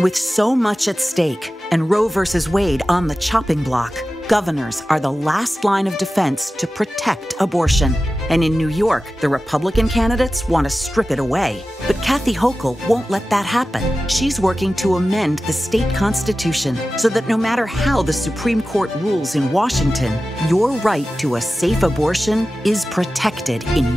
With so much at stake and Roe versus Wade on the chopping block, governors are the last line of defense to protect abortion. And in New York, the Republican candidates want to strip it away. But Kathy Hochul won't let that happen. She's working to amend the state constitution so that no matter how the Supreme Court rules in Washington, your right to a safe abortion is protected in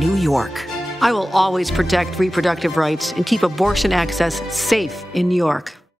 New York. I will always protect reproductive rights and keep abortion access safe in New York.